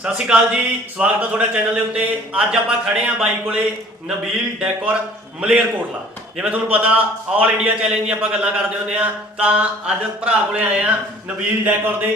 ਸਤਿ ਸ਼੍ਰੀ ਅਕਾਲ ਜੀ, ਸਵਾਗਤ ਹੈ ਤੁਹਾਡਾ ਚੈਨਲ ਦੇ ਉੱਤੇ। ਅੱਜ ਆਪਾਂ ਖੜੇ ਆਂ ਬਾਈ ਕੋਲੇ ਨਬੀਲ ਡੈਕੋਰ ਮਲੇਰਕੋਟਲਾ। ਜਿਵੇਂ ਤੁਹਾਨੂੰ ਪਤਾ ਆਲ ਇੰਡੀਆ ਚੈਲੰਜ ਦੀ ਆਪਾਂ ਗੱਲਾਂ ਕਰਦੇ ਹੁੰਦੇ ਆ ਤਾਂ ਅੱਜ ਭਰਾ ਕੋਲੇ ਆਏ ਆ ਨਬੀਲ ਡੈਕੋਰ ਦੇ।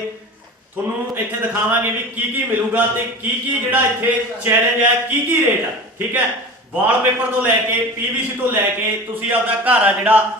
ਤੁਹਾਨੂੰ ਇੱਥੇ ਦਿਖਾਵਾਂਗੇ ਵੀ ਕੀ ਕੀ ਮਿਲੂਗਾ ਤੇ ਕੀ ਕੀ ਜਿਹੜਾ ਇੱਥੇ ਚੈਲੰਜ ਹੈ, ਕੀ ਕੀ ਰੇਟ ਆ ਠੀਕ ਹੈ? ਵਾਲਪੇਪਰ ਤੋਂ ਲੈ ਕੇ ਪੀਵੀਸੀ ਤੋਂ ਲੈ ਕੇ ਤੁਸੀਂ ਆਪਦਾ ਘਰ ਆ ਜਿਹੜਾ,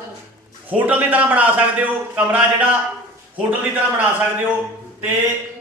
ਹੋਟਲ ਦੀ ਤਰ੍ਹਾਂ ਬਣਾ ਸਕਦੇ ਹੋ, ਕਮਰਾ ਜਿਹੜਾ, ਹੋਟਲ ਦੀ ਤਰ੍ਹਾਂ ਬਣਾ ਸਕਦੇ ਹੋ ਤੇ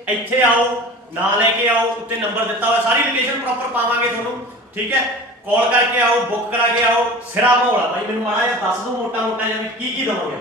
ਇੱਥੇ ਆਓ। ਨਾਂ ਲੈ ਕੇ ਆਓ ਉੱਤੇ ਨੰਬਰ ਦਿੱਤਾ ਹੋਇਆ ਸਾਰੀ ਲੋਕੇਸ਼ਨ ਪ੍ਰੋਪਰ ਪਾਵਾਂਗੇ ਤੁਹਾਨੂੰ ਠੀਕ ਹੈ? ਕਾਲ ਕਰਕੇ ਆਓ ਬੁੱਕ ਕਰਾ ਕੇ ਆਓ ਸਿਰਾ ਮੋੜਾ ਭਾਈ ਮੈਨੂੰ ਮਾੜਾ ਜਿਹਾ ਦੱਸ ਦਿਓ ਮੋਟਾ ਮੋਟਾ ਜਿਹਾ ਵੀ ਕੀ ਕੀ ਦਵੋਗੇ?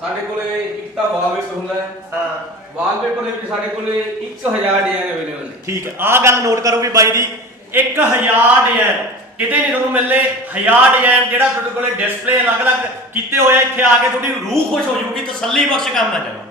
ਸਾਡੇ ਕੋਲੇ ਇੱਕ ਤਾਂ ਵਾਲਪੇਪਰ ਹੁੰਦਾ ਹੈ। ਹਾਂ। ਵਾਲਪੇਪਰ ਦੇ ਵਿੱਚ ਸਾਡੇ ਕੋਲੇ 1000 ਡਿਜ਼ਾਈਨ ਅਵੇਲੇਬਲ ਨੇ। ਠੀਕ ਹੈ ਆਹ ਗੱਲ ਨੋਟ ਕਰੋ ਵੀ ਬਾਈ ਦੀ 1000 ਡਿਜ਼ਾਈਨ ਕਿਤੇ ਨਹੀਂ ਤੁਹਾਨੂੰ ਮਿਲਨੇ 1000 ਡਿਜ਼ਾਈਨ ਜਿਹੜਾ ਤੁਹਾਡੇ ਕੋਲੇ ਡਿਸਪਲੇ ਅਲੱਗ-ਅਲੱਗ ਕੀਤੇ ਹੋਏ ਆ ਇੱਥੇ ਆ ਕੇ ਤੁਹਾਡੀ ਰੂਹ ਖੁਸ਼ ਹੋ ਜਾਊਗੀ ਤਸੱਲੀ ਬਖਸ਼ ਕੰਮ ਆ ਜਾਣਾ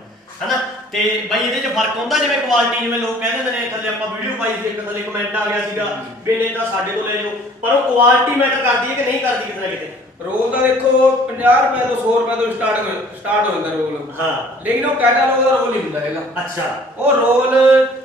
ਹਨਾ? ਤੇ ਬਾਈ ਇਹਦੇ 'ਚ ਫ਼ਰਕ ਹੁੰਦਾ ਜਿਵੇਂ ਕੁਆਲਿਟੀ ਜਿਵੇਂ ਲੋਕ ਕਹਿੰਦੇ ਹੁੰਦੇ ਨੇ ਥੱਲੇ ਆਪਾਂ ਵੀਡੀਓ ਪਾਈ ਸੀ ਇੱਕ ਥੱਲੇ ਕਮੈਂਟ ਆ ਗਿਆ ਸੀਗਾ ਵੀ ਇਹਨੇ ਤਾਂ ਸਾਡੇ ਤੋਂ ਲੈ ਜਾਓ। ਪਰ ਉਹ ਕੁਆਲਿਟੀ ਮੈਟਰ ਕਰਦੀ ਹੈ ਕਿ ਨਹੀਂ ਕਰਦੀ ਕਿਤੇ ਨਾ ਕਿਤੇ? ਰੋਲ ਦਾ ਦੇਖੋ 50 ਰੁਪਏ ਤੋਂ 100 ਰੁਪਏ ਤੋਂ ਸਟਾਰਟ ਸਟਾਰਟ ਹੋ ਜਾਂਦਾ ਰੋਲ। ਹਾਂ। ਲੇਕਿਨ ਉਹ ਕੈਟਾਲੌਗ ਦਾ ਰੋਲ ਨਹੀਂ ਹੁੰਦਾ ਹੈਗਾ। ਅੱਛਾ। ਉਹ ਰੋਲ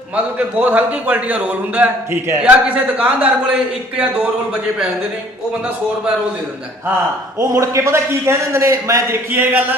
ਮਤਲਬ ਕਿ ਬਹੁਤ ਹਲਕੀ ਕੁਆਲਿਟੀ ਦਾ ਰੋਲ ਹੁੰਦਾ ਹੈ। ਠੀਕ ਹੈ। ਜਾਂ ਕਿਸੇ ਦੁਕਾਨਦਾਰ ਕੋਲੇ ਇੱਕ ਜਾਂ ਦੋ ਰੋਲ ਬਚੇ ਪਏ ਹੁੰਦੇ ਨੇ ਉਹ ਬੰਦਾ 100 ਰੁਪਏ ਰੋਲ ਦੇ ਦਿੰਦਾ ਹੈ। ਹਾਂ। ਉਹ ਮੁੜ ਕੇ ਪਤਾ ਕੀ ਕਹਿ ਦਿੰਦੇ ਨੇ? ਮੈਂ ਦੇਖੀ ਇਹ ਗੱਲ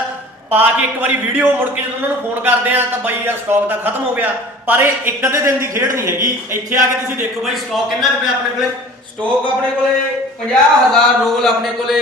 ਪਾ ਕੇ ਇੱਕ ਵਾਰੀ ਵੀਡੀਓ ਮੁੜ ਕੇ ਜਦੋਂ ਉਹਨਾਂ ਨੂੰ ਫੋਨ ਕਰਦੇ ਆ ਤਾਂ ਬਾਈ ਯਾਰ ਸਟਾਕ ਤਾਂ ਖਤਮ ਹੋ ਗਿਆ। ਪਰ ਇਹ ਇੱਕ ਅੱਧੇ ਦਿਨ ਦੀ ਖੇਡ ਨਹੀਂ ਹੈਗੀ। ਇੱਥੇ ਆ ਕੇ ਤੁਸੀਂ ਦੇਖੋ ਬਾਈ ਸਟਾਕ ਕਿੰਨਾ ਪਿਆ ਆਪਣੇ ਕੋਲੇ? ਸਟਾਕ ਆਪਣੇ ਕੋਲੇ 50000 ਰੋਲ ਆਪਣੇ ਕੋਲੇ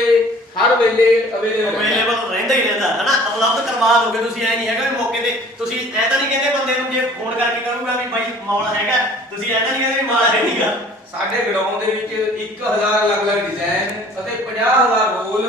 ਹਰ ਵੇਲੇ ਅਵੇਲੇਬਲ ਰਹਿੰਦਾ। ਹੀ ਰਹਿੰਦਾ ਹਨਾ? ਉਪਲਬਧ ਕਰਵਾ ਦੋਗੇ ਤੁਸੀਂ ਐ ਨਹੀਂ ਹੈਗਾ ਵੀ ਮੌਕੇ ਤੇ। ਤੁਸੀਂ ਐ ਤਾਂ ਨਹੀਂ ਕਹਿੰਦੇ ਬੰਦੇ ਨੂੰ ਜੇ ਫੋਨ ਕਰਕੇ ਕਰੂਗਾ ਵੀ ਬਾਈ ਮਾਲ ਹੈਗਾ ਤੁਸੀਂ ਐ ਤਾਂ ਨਹੀਂ ਕਹਿੰਦੇ ਵੀ ਮਾਲ ਹੈ ਨਹੀਂਗਾ। ਸਾਡੇ ਗਡਾਊਨ ਦੇ ਵਿੱਚ 1000 ਅਲੱਗ-ਅਲੱਗ ਡਿਜ਼ਾਈਨ ਅਤੇ 50000 ਰੋਲ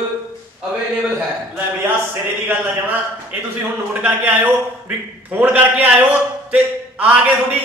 ਅਵੇਲੇਬਲ ਹੈ। ਲੈ ਵੀ ਆ ਸਿਰੇ ਦੀ ਗੱਲ ਆ ਜਮਾ। ਇਹ ਤੁਸੀਂ ਹੁਣ ਨੋਟ ਕਰਕੇ ਆਇਓ ਵੀ ਫੋਨ ਕਰਕੇ ਆਇਓ ਤੇ ਆ ਕੇ ਤੁਹਾਡੀ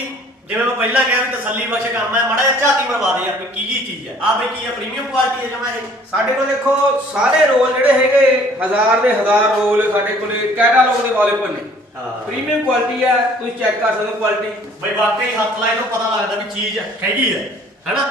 ਜਿਵੇਂ ਮੈਂ ਪਹਿਲਾਂ ਕਿਹਾ ਵੀ ਤਸੱਲੀ ਬਖਸ਼ ਕੰਮ ਹੈ ਮਾੜਾ ਝਾਤੀ ਮਰਵਾ ਦੇ ਯਾਰ ਵੀ ਕੀ ਕੀ ਚੀਜ਼ ਹੈ ਆ ਵੀ ਕੀ ਹੈ ਪ੍ਰੀਮੀਅਮ ਕੁਆਲਿਟੀ ਹੈ ਜਮਾ ਇਹ। ਸਾਡੇ ਕੋਲ ਦੇਖੋ ਸਾਰੇ ਰੋਲ ਜਿਹੜੇ ਹੈਗੇ ਹਜ਼ਾਰ ਦੇ ਹਜ਼ਾਰ ਰੋਲ ਸਾਡੇ ਕੋਲੇ ਕੈਟਾਲੌਗ ਦੇ ਵਾਲੇਪਰ ਨੇ। ਹਾਂ। ਪ੍ਰੀਮੀਅਮ ਕੁਆਲਿਟੀ ਹੈ ਤੁਸੀਂ ਚੈੱਕ ਕਰ ਸਕਦੇ ਹੋ ਕੁਆਲਿਟੀ ਬਈ ਵਾਕਈ ਹੱਥ ਲਾਏ ਤੋਂ ਪਤਾ ਲੱਗਦਾ ਵੀ ਚੀਜ਼ ਹੈਗੀ ਹੈ ਹੈਨਾ?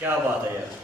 ਕੀ ਬਾਤ ਹੈ ਯਾਰ।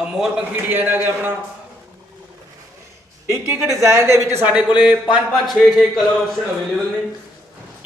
ਅਮੋਰ ਪੰਖੀ ਡਿਜ਼ਾਈਨ ਆ ਗਿਆ ਆਪਣਾ। ਇੱਕ ਇੱਕ ਡਿਜ਼ਾਈਨ ਦੇ ਵਿੱਚ ਸਾਡੇ ਕੋਲੇ 5 5 6 6 ਕਲਰ ਆਪਸ਼ਨ ਅਵੇਲੇਬਲ ਨੇ।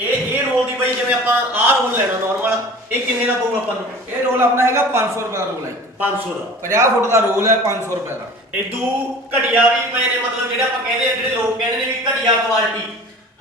ਇਹ ਇਹ ਰੋਲ ਦੀ ਬਈ ਜਿਵੇਂ ਆਪਾਂ ਆਹ ਰੋਲ ਲੈਣਾ ਨਾਰਮਲ ਇਹ ਕਿੰਨੇ ਦਾ ਪਊਗਾ ਆਪਾਂ ਨੂੰ? ਇਹ ਰੋਲ ਆਪਣਾ ਹੈਗਾ 500 ਰੁਪਏ ਦਾ ਰੋਲ ਹੈ। 500 ਦਾ। 50 ਫੁੱਟ ਦਾ ਰੋਲ ਹੈ 500 ਰੁਪਏ ਦਾ। ਇਦੂ ਘਟਿਆ ਵੀ ਪਏ ਨੇ ਮਤਲਬ ਜਿਹੜਾ ਆਪਾਂ ਕਹਿੰਦੇ ਆ, ਜਿਹੜੇ ਲੋਕ ਕਹਿੰਦੇ ਨੇ ਵੀ ਘਟਿਆ ਕੁਆਲਿਟੀ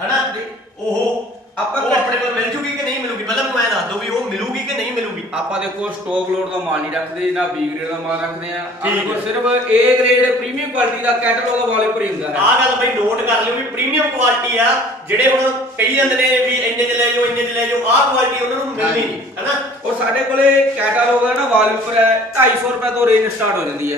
ਹਨਾ? ਉਹ ਆਪਾਂ ਆਪਣੇ ਕੋਲ ਮਿਲ ਜੂਗੀ ਕਿ ਨਹੀਂ ਮਿਲੂਗੀ? ਪਹਿਲਾਂ ਮੈਨੂੰ ਐ ਦੱਸ ਦਿਓ ਵੀ ਉਹ ਮਿਲੂਗੀ ਕਿ ਨਹੀਂ ਮਿਲੂਗੀ? ਆਪਾਂ ਦੇਖੋ ਸਟਾਕ ਲੋਡ ਦਾ ਮਾਲ ਨਹੀਂ ਰੱਖਦੇ ਨਾ ਬੀ ਗ੍ਰੇਡ ਦਾ ਮਾਲ ਰੱਖਦੇ ਆ। ਠੀਕ ਆਪਣੇ ਕੋਲ। ਸਿਰਫ A ਗ੍ਰੇਡ ਪ੍ਰੀਮੀਅਮ ਕੁਆਲਿਟੀ ਦਾ ਕੈਟਾਲੌਗ ਦਾ ਵਾਲੇਪਰ ਹੀ ਹੁੰਦਾ ਹੈ। ਆਹ ਗੱਲ ਬਈ ਨੋਟ ਕਰ ਲਿਓ ਵੀ ਪ੍ਰੀਮੀਅਮ ਕੁਆਲਿਟੀ ਆ ਜਿਹੜੇ ਹੁਣ ਕਹੀ ਜਾਂਦੇ ਨੇ ਵੀ ਇੰਨੇ ਚ ਲੈ ਜਾਓ ਇੰਨੇ ਚ ਲੈ ਜਾਓ ਆਹ ਕੁਆਲਿਟੀ ਉਹਨਾਂ ਨੂੰ ਮਿਲਣੀ ਨਹੀਂ ਹਨਾ ਔਰ ਸਾਡੇ ਕੋਲੇ ਕੈਟਾਲੌਗ ਦਾ ਨਾ ਵਾਲਪੇਪਰ ਹੈ 250 ਰੁਪਏ ਤੋਂ ਰੇਂਜ ਸਟਾਰਟ ਹੋ ਜਾਂਦੀ ਹੈ।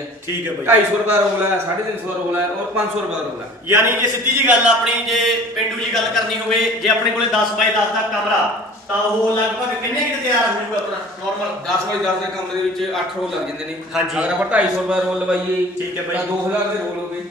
ਠੀਕ ਹੈ 250 ਰੁਪਏ ਦਾ ਰੋਲ ਹੈ 350 ਦਾ ਰੋਲ ਹੈ ਔਰ 500 ਰੁਪਏ ਦਾ ਰੋਲ ਹੈ। ਯਾਨੀ ਜੇ ਸਿੱਧੀ ਜੀ ਗੱਲ ਆਪਣੀ ਜੇ ਪਿੰਡੂ ਜੀ ਗੱਲ ਕਰਨੀ ਹੋਵੇ ਜੇ ਆਪਣੇ ਕੋਲੇ 10 ਬਾਈ 10 ਦਾ ਕਮਰਾ ਤਾਂ ਉਹ ਲਗਭਗ ਕਿੰਨੇ ਕਿ ਤਿਆਰ ਹੋ ਜਾਊਗਾ ਆਪਣਾ ਨਾਰਮਲ 10 ਬਾਈ 10 ਦੇ ਕਮਰੇ ਦੇ ਵਿੱਚ 8 ਰੋਲ ਲੱਗ ਜਾਂਦੇ ਨੇ। ਹਾਂਜੀ। ਅਗਰ ਆਪਾਂ 250 ਰੁਪਏ ਦਾ ਰੋਲ ਲਵਾਈਏ ਠੀਕ ਹੈ ਬਾਈ। ਤਾਂ 2000 ਦੇ ਰੋਲ ਹੋ ਗਏ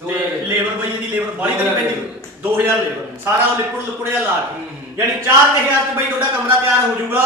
ਤੇ ਲੇਬਰ ਬਈ ਇਹਦੀ ਲੇਬਰ ਬਾਹਲੀ ਤਾਂ ਦੋ ਪੈਂਦੀ? 2000 ਲੇਬਰ ਸਾਰਾ ਲਿਕੁੜ ਲੁਕੜਿਆ ਲਾ ਕੇ। ਹੂੰ, ਹੂੰ। ਯਾਨੀ 4000 ਚ ਬਈ ਤੁਹਾਡਾ ਕਮਰਾ ਤਿਆਰ ਹੋ ਜਾਊਗਾ।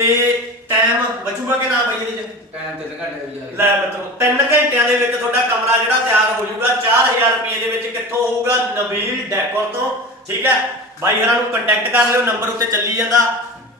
ਤੇ ਟਾਈਮ ਬਚੂਗਾ ਕਿ ਨਾ ਬਈ ਇਹਦੇ ਚ? ਟਾਈਮ ਤੇ ਘੰਟੇ ਵੀ ਜਾਏ ਲੈ ਮਿੱਤਰੋ 3 ਘੰਟਿਆਂ ਦੇ ਵਿੱਚ ਤੁਹਾਡਾ ਕਮਰਾ ਜਿਹੜਾ ਤਿਆਰ ਹੋ ਜਾਊਗਾ 4000 ਰੁਪਏ ਦੇ ਵਿੱਚ ਕਿੱਥੋਂ ਹੋਊਗਾ? ਨਬੀਲ ਡੈਕੋਰ ਤੋਂ ਠੀਕ ਹੈ? ਬਾਈ ਹਰਾਂ ਨੂੰ ਕੰਟੈਕਟ ਕਰ ਲਿਓ ਨੰਬਰ ਉੱਤੇ ਚੱਲੀ ਜਾਂਦਾ।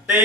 ਤੇ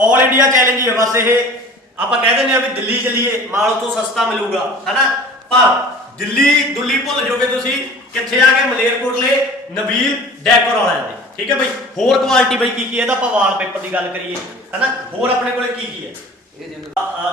올 ਇੰਡੀਆ ਚੈਲੰਜ ਹੀ ਹੈ ਬਸ ਇਹ। ਆਪਾਂ ਕਹਿ ਦਿੰਦੇ ਆ ਵੀ ਦਿੱਲੀ ਚੱਲੀਏ ਮਾਲ ਉਤੋਂ ਸਸਤਾ ਮਿਲੂਗਾ ਹਨਾ? ਪਰ ਦਿੱਲੀ ਦੁੱਲੀ ਭੁੱਲ ਜਾਓਗੇ ਤੁਸੀਂ ਕਿੱਥੇ ਆ ਕੇ ਮਲੇਰਕੋਟਲੇ ਨਬੀਲ ਡੈਕੋਰ ਵਾਲਿਆਂ ਦੇ। ਠੀਕ ਹੈ ਬਈ? ਹੋਰ ਕੁਆਲਿਟੀ ਬਈ ਕੀ ਕੀ ਹੈ? ਇਹਦਾ ਆਪਾਂ ਵਾਲਪੇਪਰ ਦੀ ਗੱਲ ਕਰੀਏ ਹਨਾ? ਹੋਰ ਆਪਣੇ ਕੋਲੇ ਕੀ ਕੀ ਹੈ? ਇਹ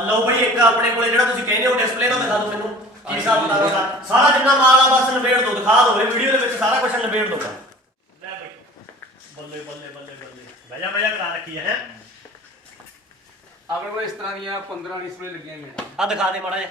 ਲਓ ਬਈ ਇੱਕ ਆਪਣੇ ਕੋਲੇ ਜਿਹੜਾ ਤੁਸੀਂ ਕਹਿੰਦੇ ਹੋ ਡਿਸਪਲੇ ਦਾ ਦਿਖਾ ਦਿਓ ਮੈਨੂੰ। ਕੀ ਹਿਸਾਬ ਕਿਤਾਬ ਹੈ ਸਾਰਾ? ਸਾਰਾ ਜਿੰਨਾ ਮਾਲ ਆ ਬਸ ਨਿਬੇੜ ਦੋ ਦਿਖਾ ਦਿਓ। ਇਹ ਵੀਡੀਓ ਦੇ ਵਿੱਚ ਸਾਰਾ ਕੁਝ ਨਿਬੇੜ ਦੋ। ਲੈ ਬਈ। ਬੱਲੇ ਬੱਲੇ ਬੱਲੇ ਬੱਲੇ। ਬਜਾ ਬਜਾ ਕਰਾ ਰੱਖੀ ਹੈ ਆਪਣੇ ਕੋਲ ਇਸ ਤਰ੍ਹਾਂ ਦੀਆਂ 15 ਡਿਸਪਲੇ ਲੱਗੀਆਂ ਹੋਈਆਂ ਨੇ। ਆ ਦਿਖਾ ਦੇ ਮਾੜਾ ਜਿਹਾ।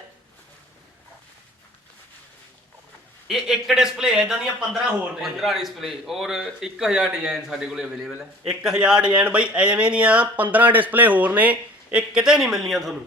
ਇਹ ਇੱਕ ਡਿਸਪਲੇ ਹੈ ਇਦਾਂ ਦੀਆਂ 15 ਹੋਰ ਨੇ 15 ਡਿਸਪਲੇ ਔਰ 1000 ਡਿਜ਼ਾਈਨ ਸਾਡੇ ਕੋਲ ਅਵੇਲੇਬਲ ਹੈ। 1000 ਡਿਜ਼ਾਈਨ ਬਈ ਐਵੇਂ ਦੀਆਂ 15 ਡਿਸਪਲੇ ਹੋਰ ਨੇ ਇਹ ਕਿਤੇ ਨਹੀਂ ਮਿਲਣੀਆਂ ਤੁਹਾਨੂੰ।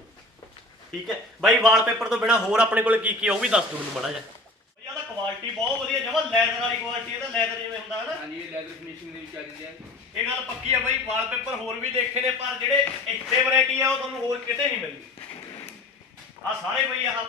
ਠੀਕ ਹੈ? ਬਾਈ ਵਾਲਪੇਪਰ ਤੋਂ ਬਿਨਾ ਹੋਰ ਆਪਣੇ ਕੋਲ ਕੀ ਕੀ ਉਹ ਵੀ ਦੱਸ ਦਿਓ ਮੈਨੂੰ ਮਾੜਾ ਜਿਹਾ। ਬਈ ਇਹਦਾ ਕੁਆਲਿਟੀ ਬਹੁਤ ਵਧੀਆ ਜਮਾ ਲੈਦਰ ਵਾਲੀ ਕੁਆਲਿਟੀ ਇਹਦਾ ਲੈਦਰ ਜਿਵੇਂ ਹੁੰਦਾ ਹੈ ਨਾ ਹਾਂਜੀ ਇਹ ਲੈਦਰ ਫਿਨਿਸ਼ਿੰਗ ਦੇ ਵਿੱਚ ਆ ਜਾਂਦੀ ਹੈ। ਇਹ ਗੱਲ ਪੱਕੀ ਆ ਬਈ ਵਾਲਪੇਪਰ ਹੋਰ ਵੀ ਦੇਖੇ ਨੇ ਪਰ ਜਿਹੜੇ ਇੱਥੇ ਵੈਰਾਈਟੀ ਆ ਉਹ ਤੁਹਾਨੂੰ ਹੋਰ ਕਿਤੇ ਨਹੀਂ ਮਿਲਣੀ। ਆ ਸਾਰੇ ਬਈ ਆਹ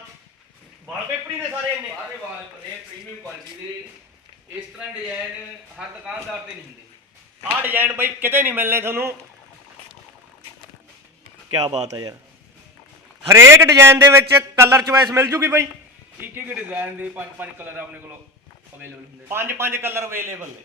ਵਾਲਪੇਪਰ ਹੀ ਨੇ ਸਾਰੇ ਇੰਨੇ। ਸਾਰੇ ਵਾਲਪੇਪਰ ਨੇ ਪ੍ਰੀਮੀਅਮ ਕੁਆਲਿਟੀ ਦੇ ਇਸ ਤਰ੍ਹਾਂ ਡਿਜ਼ਾਈਨ ਹਰ ਦੁਕਾਨਦਾਰ ਤੇ ਨਹੀਂ ਹੁੰਦੇ। ਆਹ ਡਿਜ਼ਾਈਨ ਬਈ ਕਿਤੇ ਨਹੀਂ ਮਿਲਨੇ ਤੁਹਾਨੂੰ। ਕੀ ਬਾਤ ਹੈ ਯਾਰ। ਹਰੇਕ ਡਿਜ਼ਾਈਨ ਦੇ ਵਿੱਚ ਕਲਰ ਚੁਆਇਸ ਮਿਲ ਜੂਗੀ ਬਾਈ। ਇੱਕ ਇੱਕ ਡਿਜ਼ਾਈਨ ਦੇ ਪੰਜ ਪੰਜ ਕਲਰ ਆਪਣੇ ਕੋਲ ਅਵੇਲੇਬਲ ਹੁੰਦੇ ਪੰਜ ਪੰਜ ਕਲਰ ਅਵੇਲੇਬਲ ਨੇ।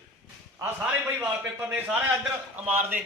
ਆ ਸਾਰੇ ਬਈ ਵਾਲਪੇਪਰ ਨੇ ਸਾਰੇ ਇੱਧਰ ਅਮਾਰ ਦੇ।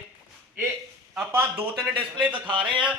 ਇਹ ਆਪਾਂ ਦੋ ਤਿੰਨ ਡਿਸਪਲੇ ਦਿਖਾ ਰਹੇ ਆ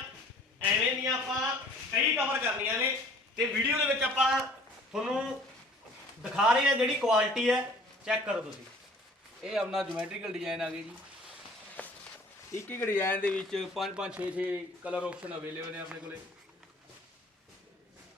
ਐਵੇਂ ਦੀਆਂ ਆਪਾਂ ਕਈ ਕਵਰ ਕਰਨੀਆਂ ਨੇ। ਤੇ ਵੀਡੀਓ ਦੇ ਵਿੱਚ ਆਪਾਂ ਤੁਹਾਨੂੰ ਦਿਖਾ ਰਹੇ ਆ ਜਿਹੜੀ ਕੁਆਲਿਟੀ ਹੈ ਚੈੱਕ ਕਰੋ ਤੁਸੀਂ। ਇਹ ਆਪਣਾ ਜਿਓਮੈਟ੍ਰੀਕਲ ਡਿਜ਼ਾਈਨ ਆ ਗਿਆ ਜੀ। ਇੱਕ ਇੱਕ ਡਿਜ਼ਾਈਨ ਦੇ ਵਿੱਚ 5 5 6 6 ਕਲਰ ਆਪਸ਼ਨ ਅਵੇਲੇਬਲ ਨੇ ਆਪਣੇ ਕੋਲੇ।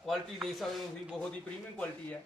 ਕੁਆਲਿਟੀ ਦੇਖ ਸਕਦੇ ਹੋ ਤੁਸੀਂ ਬਹੁਤ ਹੀ ਪ੍ਰੀਮੀਅਮ ਕੁਆਲਿਟੀ ਹੈ।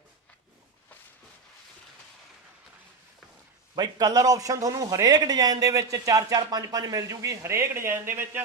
ਬਈ ਕਲਰ ਆਪਸ਼ਨ ਤੁਹਾਨੂੰ ਹਰੇਕ ਡਿਜ਼ਾਈਨ ਦੇ ਵਿੱਚ 4 4 5 5 ਮਿਲ ਜੂਗੀ ਹਰੇਕ ਡਿਜ਼ਾਈਨ ਦੇ ਵਿੱਚ।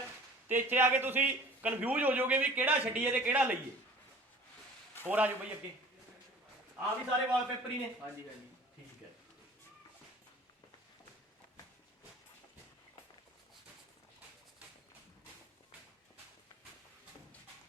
ਤੇ ਇੱਥੇ ਆ ਕੇ ਤੁਸੀਂ ਕਨਫਿਊਜ਼ ਹੋ ਜਾਓਗੇ ਵੀ ਕਿਹੜਾ ਛੱਡੀਏ ਤੇ ਕਿਹੜਾ ਲਈਏ। ਹੋਰ ਆ ਜਾਓ ਬਈ ਅੱਗੇ। ਆ ਵੀ ਸਾਰੇ ਵਾਲਪੇਪਰ ਹੀ ਨੇ। ਹਾਂਜੀ ਹਾਂਜੀ। ਠੀਕ ਹੈ।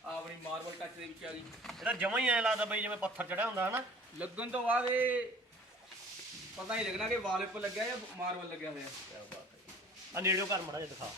ਆ ਆਪਣੀ ਮਾਰਬਲ ਟੱਚ ਦੇ ਵਿੱਚ ਆ ਗਈ। ਇਹਦਾ ਜਮਾ ਹੀ ਐ ਲੱਗਦਾ ਬਈ ਜਿਵੇਂ ਪੱਥਰ ਚੜਿਆ ਹੁੰਦਾ ਹਨਾ? ਲੱਗਣ ਤੋਂ ਬਾਅਦ ਇਹ ਪਤਾ ਹੀ ਲੱਗਣਾ ਕਿ ਵਾਲ ਉੱਪਰ ਲੱਗਿਆ ਜਾਂ ਮਾਰਬਲ ਲੱਗਿਆ ਹੋਇਆ। ਆ ਨੇੜਿਓ ਘਰ ਮੜਾ ਜਿਹਾ ਦਿਖਾ।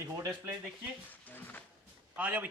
ਬਈ ਹੋਰ ਡਿਸਪਲੇ ਦੇਖੀਏ ਆ ਜਾ ਬਈ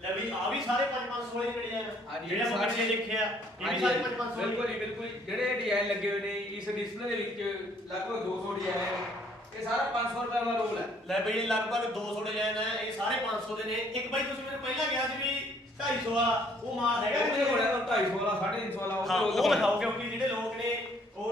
ਲੈ ਵੀ ਆ ਵੀ ਸਾਰੇ 5-500 ਵਾਲੇ ਜਿਹੜੇ ਆ ਹਾਂਜੀ, ਜਿਹੜੇ ਆਪਾਂ ਸਾਰੇ- ਪਿੱਛੇ ਦੇਖੇ ਆ ਇਹ ਵੀ ਸਾਰੇ 5-500 ਵਾਲੇ ਬਿਲਕੁਲ ਜੀ ਬਿਲਕੁਲ। ਜਿਹੜੇ ਡਿਜ਼ਾਈਨ ਲੱਗੇ ਹੋਏ ਨੇ ਇਸ ਡਿਸਪਲੇ ਦੇ ਵਿੱਚ ਲਗਭਗ 200 ਡਿਜ਼ਾਈਨ ਹੈ ਇਹ ਸਾਰਾ 500 ਰੁਪਏ ਵਾਲਾ ਰੋਲ ਹੈ ਲੈ ਬਈ ਇਹ ਲਗਭਗ 200 ਡਿਜ਼ਾਈਨ ਹੈ ਇਹ ਸਾਰੇ 500 ਦੇ ਨੇ ਇੱਕ ਬਾਈ ਤੁਸੀਂ ਮੈਨੂੰ ਪਹਿਲਾਂ ਕਿਹਾ ਸੀ ਵੀ 250 ਵਾਲਾ ਉਹ ਮਾਲ ਹੈਗਾ ਉਹਦੇ ਕੋਲ ਹੈ 250 ਵਾਲਾ 350 ਵਾਲਾ ਉਹ ਦਿਖਾਓ ਕਿਉਂਕਿ ਜਿਹੜੇ ਲੋਕ ਨੇ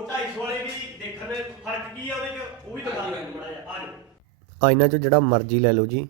250 ਵਾਲੇ ਵੀ ਦੇਖਣ ਦੇ ਫ਼ਰਕ ਕੀ ਆ ਉਹਦੇ ਚ ਉਹ ਵੀ ਦਿਖਾ ਦਿਓ ਮਾੜਾ ਜਿਹਾ ਆ ਜਾਓ। ਆ ਇਹਨਾਂ 'ਚੋਂ ਜਿਹੜਾ ਮਰਜ਼ੀ ਲੈ ਲਓ ਜੀ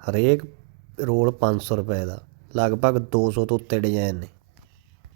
ਹਰੇਕ ਰੋਲ 500 ਰੁਪਏ ਦਾ ਲਗਭਗ 200 ਤੋਂ ਉੱਤੇ ਡਿਜ਼ਾਈਨ ਨੇ।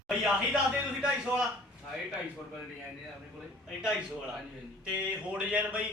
ਬਈ ਆਹੀ ਦੱਸ ਦੇ ਤੁਸੀਂ 250 ਵਾਲਾ। ਹਾਂ ਇਹ 250 ਰੁਪਏ ਦਾ ਡਿਜ਼ਾਈਨ ਹੈ ਆਪਣੇ ਕੋਲੇ। ਇਹ 250 ਵਾਲਾ। ਹਾਂਜੀ, ਹਾਂਜੀ। ਤੇ ਹੋਰ ਡਿਜ਼ਾਈਨ ਬਈ?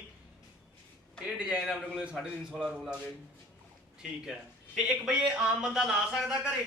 ਇਹ ਡਿਜ਼ਾਈਨ ਆਪਣੇ ਕੋਲੇ 350 ਵਾਲਾ ਰੋਲ ਆ ਗਿਆ ਜੀ। ਠੀਕ ਹੈ। ਤੇ ਇੱਕ ਬਈ ਇਹ ਆਮ ਬੰਦਾ ਲਾ ਸਕਦਾ ਘਰੇ?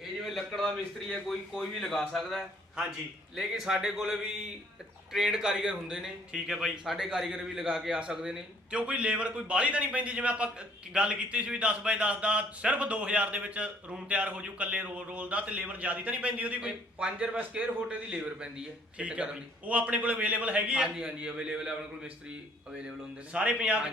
ਇਹ ਜਿਵੇਂ ਲੱਕੜ ਦਾ ਮਿਸਤਰੀ ਹੈ ਕੋਈ ਕੋਈ ਵੀ ਲਗਾ ਸਕਦਾ ਹੈ। ਹਾਂਜੀ। ਲੇਕਿਨ ਸਾਡੇ ਕੋਲੇ ਵੀ ਟ੍ਰੇਨਡ ਕਾਰੀਗਰ ਹੁੰਦੇ ਨੇ। ਠੀਕ ਹੈ ਬਾਈ। ਸਾਡੇ ਕਾਰੀਗਰ ਵੀ ਲਗਾ ਕੇ ਆ ਸਕਦੇ ਨੇ। ਕਿਉਂ ਕੋਈ ਲੇਬਰ ਕੋਈ ਬਾਹਲੀ ਤਾਂ ਨਹੀਂ ਪੈਂਦੀ? ਜਿਵੇਂ ਆਪਾਂ ਕ- ਗੱਲ ਕੀਤੀ ਸੀ ਵੀ 10 ਬਾਈ 10 ਦਾ ਸਿਰਫ 2000 ਦੇ ਵਿੱਚ ਰੂਮ ਤਿਆਰ ਹੋ ਜੂ ਕੱਲੇ ਰੋਲ ਰੋਲ ਦਾ ਤੇ ਲੇਬਰ ਜ਼ਿਆਦੀ ਤਾਂ ਨਹੀਂ ਪੈਂਦੀ ਉਹਦੀ ਕੋਈ? 5 ਰੁਪਏ ਸਕੁਅਰ ਫੁੱਟ ਦੀ ਲੇਬਰ ਪੈਂਦੀ ਹੈ fit ਠੀਕ ਹੈ ਕਰਨ ਬਈ। ਦੀ। ਉਹ ਆਪਣੇ ਕੋਲ ਅਵੇਲੇਬਲ ਹੈਗੀ ਆ ਹਾਂਜੀ ਹਾਂਜੀ ਅਵੇਲੇਬਲ ਹੈ। ਆਪਣੇ ਕੋਲ ਮਿਸਤਰੀ ਅਵੇਲੇਬਲ ਹੁੰਦੇ ਨੇ। ਸਾਰੇ ਪੰਜਾਬ 'ਚ।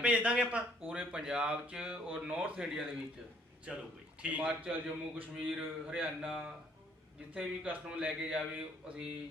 ਭੇਜ ਦਾਂਗੇ ਆਪਾਂ? ਪੂਰੇ ਪੰਜਾਬ 'ਚ ਔਰ ਨਾਰਥ ਇੰਡੀਆ ਦੇ ਵਿੱਚ। ਚਲੋ ਬਈ ਠੀਕ ਹਿਮਾਚਲ ਜੰਮੂ ਕਸ਼ਮੀਰ ਹਰਿਆਣਾ ਜਿੱਥੇ ਵੀ ਕਸਟਮਰ ਲੈ ਕੇ ਜਾਵੇ ਅਸੀਂ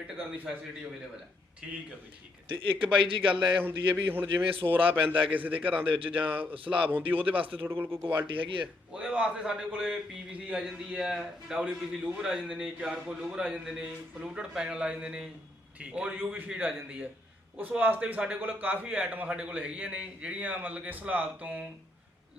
ਫਿੱਟ ਕਰਨ ਦੀ ਫੈਸਿਲਿਟੀ ਅਵੇਲੇਬਲ ਹੈ। ਠੀਕ ਹੈ ਬਈ ਠੀਕ ਹੈ। ਤੇ ਇੱਕ ਬਾਈ ਜੀ ਗੱਲ ਐ ਹੁੰਦੀ ਹੈ ਵੀ ਹੁਣ ਜਿਵੇਂ ਸੋਰਾ ਪੈਂਦਾ ਕਿਸੇ ਦੇ ਘਰਾਂ ਦੇ ਵਿੱਚ ਜਾਂ ਸਲਾਬ ਹੁੰਦੀ ਉਹਦੇ ਵਾਸਤੇ ਤੁਹਾਡੇ ਕੋਲ ਕੋਈ ਕੁਆਲਿਟੀ ਹੈਗੀ ਹੈ? ਉਹਦੇ ਵਾਸਤੇ ਸਾਡੇ ਕੋਲੇ PVC ਆ ਜਾਂਦੀ ਹੈ WPC ਲੂਵਰ ਆ ਜਾਂਦੇ ਨੇ ਚਾਰਕੋਲ ਲੂਵਰ ਆ ਜਾਂਦੇ ਨੇ ਫਲੂਟਡ ਪੈਨਲ ਆ ਜਾਂਦੇ ਨੇ ਠੀਕ ਔਰ UV ਸ਼ੀਟ ਆ ਜਾਂਦੀ ਹੈ। ਉਸ ਵਾਸਤੇ ਵੀ ਸਾਡੇ ਕੋਲ ਕਾਫੀ ਆਈਟਮਾਂ ਸਾਡੇ ਕੋਲ ਹੈਗੀਆਂ ਨੇ ਜਿਹੜੀਆਂ ਮਤਲਬ ਕਿ ਸਲਾਬ ਤੋਂ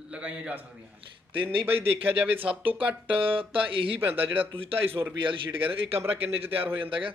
ਲਗਾਈਆਂ ਜਾ ਸਕਦੀਆਂ ਹਨ। ਤੇ ਨਹੀਂ ਬਾਈ ਦੇਖਿਆ ਜਾਵੇ ਸਭ ਤੋਂ ਘੱਟ ਤਾਂ ਇਹੀ ਪੈਂਦਾ ਜਿਹੜਾ ਤੁਸੀਂ 250 ਰੁਪਏ ਵਾਲੀ ਸ਼ੀਟ ਕਹਿੰਦੇ ਹੋ। ਇਹ ਕਮਰਾ ਕਿੰਨੇ 'ਚ ਤਿਆਰ ਹੋ ਜਾਂਦਾ ਹੈਗਾ?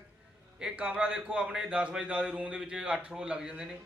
ਇਹ ਕਮਰਾ ਦੇਖੋ ਆਪਣੇ 10 ਬਾਈ 10 ਦੇ ਰੂਮ ਦੇ ਵਿੱਚ 8 ਰੋਲ ਲੱਗ ਜਾਂਦੇ ਨੇ।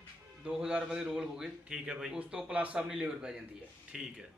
2000 ਰੁਪਏ ਦੇ ਰੋਲ ਹੋ ਗਏ। ਠੀਕ ਹੈ ਬਾਈ। ਉਸ ਤੋਂ ਪਲੱਸ ਆਪਣੀ ਲੇਬਰ ਪੈ ਜਾਂਦੀ ਹੈ। ਠੀਕ ਹੈ।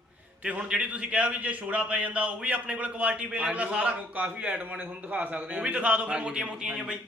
ਤੇ ਹੁਣ ਜਿਹੜੀ ਤੁਸੀਂ ਕਿਹਾ ਵੀ ਜੇ ਛੋੜਾ ਪੈ ਜਾਂਦਾ ਉਹ ਵੀ ਆਪਣੇ ਕੋਲ ਕੁਆਲਿਟੀ ਅਵੇਲੇਬਲ ਆ ਉਹ ਸਾਰਾ? ਤੁਹਾਨੂੰ ਕਾਫੀ ਆਈਟਮਾਂ ਨੇ ਤੁਹਾਨੂੰ ਦਿਖਾ ਸਕਦੇ ਉਹ ਹਾਂ। ਵੀ ਦਿਖਾ ਦਿਓ ਫਿਰ ਮੋਟੀਆਂ ਮੋਟੀਆਂ ਜਿਹੀਆਂ ਬਾਈ।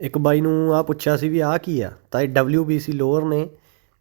ਇੱਕ ਬਾਈ ਨੂੰ ਆ ਪੁੱਛਿਆ ਸੀ ਵੀ ਆਹ ਕੀ ਆ? ਤਾਂ ਇਹ WBC ਲੋਅਰ ਨੇ।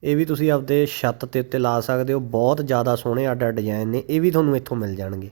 ਇਹ ਵੀ ਤੁਸੀਂ ਆਪਦੇ ਛੱਤ ਤੇ ਉੱਤੇ ਲਾ ਸਕਦੇ ਹੋ। ਬਹੁਤ ਜ਼ਿਆਦਾ ਸੋਹਣੇ ਅੱਡ ਅੱਡ ਡਿਜ਼ਾਈਨ ਨੇ। ਇਹ ਵੀ ਤੁਹਾਨੂੰ ਇੱਥੋਂ ਮਿਲ ਜਾਣਗੇ।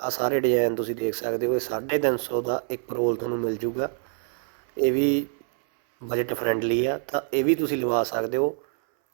ਆ ਸਾਰੇ ਡਿਜ਼ਾਈਨ ਤੁਸੀਂ ਦੇਖ ਸਕਦੇ ਹੋ। ਇਹ 350 ਦਾ ਇੱਕ ਰੋਲ ਤੁਹਾਨੂੰ ਮਿਲ ਜੂਗਾ। ਇਹ ਵੀ ਬਜਟ ਫ੍ਰੈਂਡਲੀ ਆ ਤਾਂ ਇਹ ਵੀ ਤੁਸੀਂ ਲਵਾ ਸਕਦੇ ਹੋ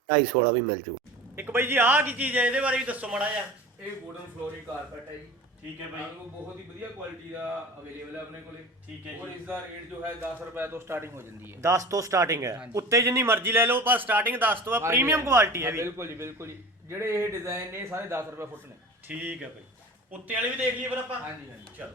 250 ਵਾਲਾ ਵੀ ਮਿਲ ਜੂ। ਇੱਕ ਬਾਈ ਜੀ ਆਹ ਕੀ ਚੀਜ਼ ਹੈ? ਇਹਦੇ ਬਾਰੇ ਵੀ ਦੱਸੋ ਮਾੜਾ ਜਿਹਾ। ਇਹ ਵੁਡਨ ਫਲੋਰਿੰਗ ਕਾਰਪੈਟ ਹੈ ਜੀ। ਠੀਕ ਹੈ ਆਪਣੇ ਕੋਲ ਬਹੁਤ ਹੀ ਵਧੀਆ ਕੁਆਲਿਟੀ ਦਾ ਅਵੇਲੇਬਲ ਹੈ ਆਪਣੇ ਕੋਲੇ। ਠੀਕ ਹੈ ਔਰ ਜੀ। ਇਸ ਦਾ ਰੇਟ ਜੋ ਹੈ 10 ਰੁਪਏ ਤੋਂ ਸਟਾਰਟਿੰਗ ਹੋ ਜਾਂਦੀ ਹੈ। 10 ਤੋਂ ਸਟਾਰਟਿੰਗ ਹੈ। ਉੱਤੇ ਜਿੰਨੀ ਮਰਜ਼ੀ ਲੈ ਲਓ ਪਰ ਸਟਾਰਟਿੰਗ 10 ਤੋਂ ਆ ਪ੍ਰੀਮੀਅਮ ਕੁਆਲਿਟੀ ਹੈ ਹਾਂ, ਵੀ। ਬਿਲਕੁਲ ਜੀ ਬਿਲਕੁਲ ਜੀ। ਜਿਹੜੇ ਇਹ ਡਿਜ਼ਾਈਨ ਨੇ ਸਾਰੇ 10 ਰੁਪਏ ਫੁੱਟ ਨੇ। ਠੀਕ ਹੈ ਬਾਈ। ਉੱਤੇ ਵਾਲੇ ਵੀ ਦੇਖ ਲਈਏ ਫਿਰ ਆਪਾਂ। ਹਾਂਜੀ ਹਾਂਜੀ। ਚਲੋ।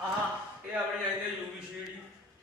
ਆਹ ਇਹ ਆਪਣੀ ਆਈ ਹੈ ਯੂਵੀ ਸ਼ੀਟ ਜੀ।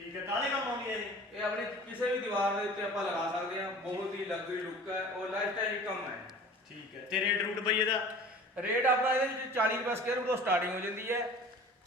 ਠੀਕ ਹੈ ਕਾਹਦੇ ਕੰਮ ਆਉਂਦੀ ਹੈ ਇਹ? ਇਹ ਆਪਣੇ ਕਿਸੇ ਵੀ ਦੀਵਾਰ ਦੇ ਉੱਤੇ ਆਪਾਂ ਲਗਾ ਸਕਦੇ ਹਾਂ ਬਹੁਤ ਹੀ ਲਗਜ਼ਰੀ ਲੁੱਕ ਹੈ ਔਰ ਲਾਈਫ ਟਾਈਮ ਕੰਮ ਹੈ। ਠੀਕ ਹੈ ਤੇ ਰੇਟ ਰੂਟ ਬਈ ਇਹਦਾ? ਰੇਟ ਆਪਣਾ ਇਹਦੇ ਵਿੱਚ 40 ਰੁਪਏ ਸਕੁਅਰ ਫੁੱਟ ਤੋਂ ਸਟਾਰਟਿੰਗ ਹੋ ਜਾਂਦੀ ਹੈ।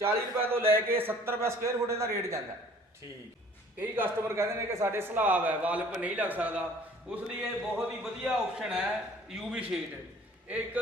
40 ਰੁਪਏ ਤੋਂ ਲੈ ਕੇ 70 ਰੁਪਏ ਸਕੁਅਰ ਫੁੱਟ ਦਾ ਰੇਟ ਜਾਂਦਾ। ਹੈ ਠੀਕ। ਕਈ ਕਸਟਮਰ ਕਹਿੰਦੇ ਨੇ ਕਿ ਸਾਡੇ ਸਲਾਬ ਹੈ ਵਾਲ ਉੱਪਰ ਨਹੀਂ ਲੱਗ ਸਕਦਾ। ਉਸ ਲਈ ਇਹ ਬਹੁਤ ਹੀ ਵਧੀਆ ਆਪਸ਼ਨ ਹੈ UV ਸ਼ੀਟ ਇੱਕ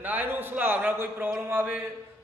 ਨਾ ਇਹਨੂੰ ਸਲਾਬ ਨਾਲ ਕੋਈ ਪ੍ਰੋਬਲਮ ਆਵੇ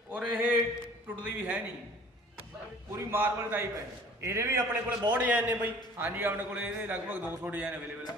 ਔਰ ਇਹ ਟੁੱਟਦੀ ਵੀ ਹੈ ਨਹੀਂ। ਪੂਰੀ ਮਾਰਬਲ ਟਾਈਪ ਹੈ। ਇਹਦੇ ਵੀ ਆਪਣੇ ਕੋਲੇ ਬਹੁਤ ਡਿਜ਼ਾਈਨ ਨੇ ਬਈ। ਹਾਂਜੀ ਆਪਣੇ ਕੋਲ ਇਹਦੇ ਲਗਭਗ 200 ਡਿਜ਼ਾਈਨ ਅਵੇਲੇਬਲ ਹੈ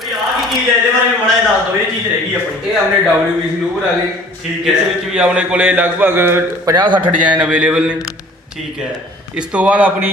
ਬਈ ਆਹ ਕੀ ਚੀਜ਼ ਹੈ? ਇਹਦੇ ਬਾਰੇ ਵੀ ਮਾੜਾ ਦੱਸ ਦਿਓ ਇਹ ਚੀਜ਼ ਰਹਿ ਗਈ ਆਪਣੀ। ਇਹ ਆਪਣੇ WBC ਲੂਵਰ ਆ ਗਏ ਠੀਕ ਇਸ ਹੈ ਵਿੱਚ ਵੀ ਆਪਣੇ ਕੋਲੇ ਲਗਭਗ 50-60 ਡਿਜ਼ਾਈਨ ਅਵੇਲੇਬਲ ਨੇ। ਠੀਕ ਹੈ। ਇਸ ਤੋਂ ਬਾਅਦ ਆਪਣੀ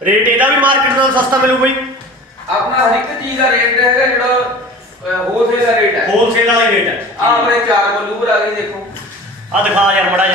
ਰੇਟ ਇਹਦਾ ਵੀ ਮਾਰਕੀਟ ਨਾਲੋਂ ਸਸਤਾ ਮਿਲੂ ਬਈ। ਆਪਣਾ ਹਰ ਇੱਕ ਚੀਜ਼ ਦਾ ਰੇਟ ਹੈਗਾ ਜਿਹੜਾ ਹੋਲਸੇਲ ਦਾ ਰੇਟ ਹੈ। ਹੋਲਸੇਲ ਵਾਲਾ ਹੀ ਰੇਟ ਹੈ। ਆ ਆਪਣੇ ਚਾਰ ਬਲੂਰ ਆ ਗਈ ਦੇਖੋ। ਆ ਦਿਖਾ ਯਾਰ ਮੜਾ ਜਾ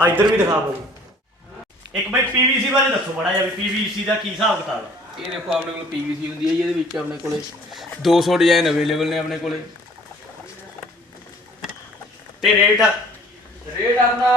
ਆ ਇੱਧਰ ਵੀ ਦਿਖਾ ਬਈ। ਇੱਕ ਬਈ ਪੀਵੀਸੀ ਬਾਰੇ ਦੱਸੋ ਮੜਾ ਜਾ ਵੀ ਪੀਵੀਸੀ ਦਾ ਕੀ ਹਿਸਾਬ ਕਿਤਾਬ ਹੈ? ਇਹ ਦੇਖੋ ਆਪਣੇ ਕੋਲ ਪੀਵੀਸੀ ਹੁੰਦੀ ਹੈ ਜੀ, ਇਹਦੇ ਵਿੱਚ ਆਪਣੇ ਕੋਲੇ 200 ਡਿਜ਼ਾਈਨ ਅਵੇਲੇਬਲ ਨੇ ਆਪਣੇ ਕੋਲੇ। ਤੇ ਰੇਟ ਰੇਟ ਆਪਣਾ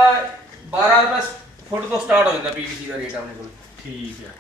12 ਰੁਪਏ ਫੁੱਟ ਤੋਂ ਸਟਾਰਟ ਹੋ ਜਾਂਦਾ ਪੀਵੀਸੀ ਦਾ ਰੇਟ ਆਪਣੇ ਕੋਲ। ਠੀਕ ਹੈ।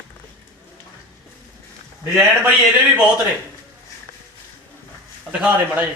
ਡਿਜ਼ਾਈਨ ਬਈ ਇਹਦੇ ਵੀ ਬਹੁਤ ਨੇ। ਆ ਦਿਖਾ ਦੇ ਮੜਾ ਜੀ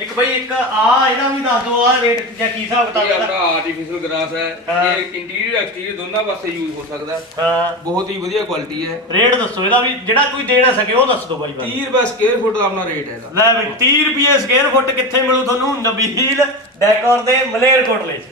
ਇੱਕ ਬਈ ਇੱਕ ਆ ਇਹਦਾ ਵੀ ਦੱਸ ਦੋ ਆ ਰੇਟ ਜਾਂ ਕੀ ਹਿਸਾਬ ਕਿਤਾਬ ਇਹ ਆਪਣਾ ਇਹਦਾ ਆਰਟੀਫੀਸ਼ੀਅਲ ਗ੍ਰਾਸ ਹੈ। ਹਾਂ। ਇਹ ਇੰਟੀਰੀਅਰ ਐਕਸਟੀਰੀਅਰ ਦੋਨਾਂ ਵਾਸਤੇ ਯੂਜ਼ ਹੋ ਸਕਦਾ। ਹਾਂ। ਬਹੁਤ ਹੀ ਵਧੀਆ ਕੁਆਲਿਟੀ ਹੈ। ਰੇਟ ਦੱਸੋ ਇਹਦਾ ਵੀ ਜਿਹੜਾ ਕੋਈ ਦੇ ਨਾ ਸਕੇ ਉਹ ਦੱਸ ਦੋ ਬਾਈ ਬਾਈ। 30 ਰੁਪਏ ਸਕੁਅਰ ਫੁੱਟ ਦਾ ਆਪਣਾ ਰੇਟ ਹੈ ਇਹਦਾ। ਲੈ ਬਈ 30 ਰੁਪਏ ਸਕੁਅਰ ਫੁੱਟ ਕਿੱਥੇ ਮਿਲੂ ਤੁਹਾਨੂੰ? ਨਬੀਲ ਡੈਕੋਰ ਦੇ ਮਲੇਰਕੋਟਲੇ ਚ।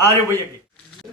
ਆ ਜਾਓ ਬਈ ਅੱਗੇ।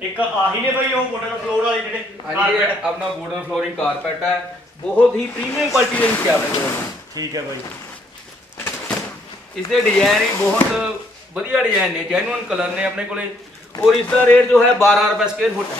ਇੱਕ ਆਹੀ ਨੇ ਬਈ ਉਹ ਵੁਡਨ ਫਲੋਰ ਵਾਲੇ ਜਿਹੜੇ ਹਾਂਜੀ ਇਹ carpet। ਆਪਣਾ ਵੁਡਨ ਫਲੋਰਿੰਗ ਕਾਰਪੈਟ ਹੈ। ਬਹੁਤ ਹੀ ਪ੍ਰੀਮੀਅਮ ਕੁਆਲਿਟੀ ਦੇ ਵਿੱਚ ਹੈ ਆਪਣੇ ਕੋਲ ਠੀਕ ਹੈ ਬਾਈ। ਇਸ ਦੇ ਡਿਜ਼ਾਈਨ ਵੀ ਬਹੁਤ ਵਧੀਆ ਡਿਜ਼ਾਈਨ ਨੇ ਜੈਨੂਇਨ ਕਲਰ ਨੇ ਆਪਣੇ ਕੋਲੇ। ਔਰ ਇਸ ਦਾ ਰੇਟ ਜੋ ਹੈ 12 ਰੁਪਏ ਸਕੁਅਰ ਫੁੱਟ ਹੈ।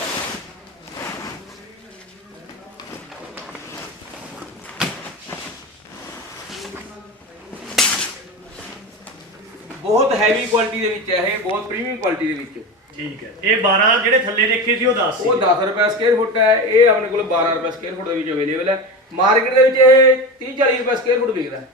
ਬਹੁਤ ਹੈਵੀ ਕੁਆਲਿਟੀ ਦੇ ਵਿੱਚ ਹੈ ਇਹ ਬਹੁਤ ਪ੍ਰੀਮੀਅਮ ਕੁਆਲਿਟੀ ਦੇ ਵਿੱਚ। ਠੀਕ ਹੈ। ਇਹ 12 ਜਿਹੜੇ ਥੱਲੇ ਦੇਖੇ ਸੀ ਉਹ 10 ਸੀ। ਉਹ 10 ਰੁਪਏ ਸਕੁਅਰ ਫੁੱਟ ਹੈ ਇਹ ਆਪਣੇ ਕੋਲ 12 ਰੁਪਏ ਸਕੁਅਰ ਫੁੱਟ ਦੇ ਵਿੱਚ ਅਵੇਲੇਬਲ ਹੈ। ਮਾਰਕੀਟ ਦੇ ਵਿੱਚ ਇਹ 30 40 ਰੁਪਏ ਸਕੁਅਰ ਫੁੱਟ ਵਿਕਦਾ ਹੈ।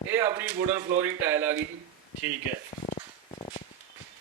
ਇਹ ਆਪਣੀ ਵੁਡਨ ਫਲੋਰਿੰਗ ਟਾਇਲ ਆ ਗਈ ਜੀ। ਠੀਕ ਹੈ।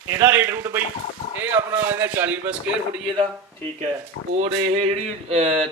ਇਹਦਾ ਰੇਟ ਰੂਟ ਬਈ? ਇਹ ਆਪਣਾ ਇਹਦਾ 40 ਰੁਪਏ ਸਕੁਅਰ ਫੁੱਟ ਜੀ ਇਹਦਾ। ਠੀਕ ਹੈ। ਔਰ ਇਹ ਜਿਹੜੀ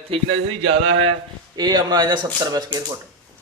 ਥਿਕਨੈਸ ਦੀ ਜ਼ਿਆਦਾ ਹੈ ਇਹ ਆਪਣਾ ਇਹਦਾ 70 ਰੁਪਏ ਸਕੁਅਰ ਫੁੱਟ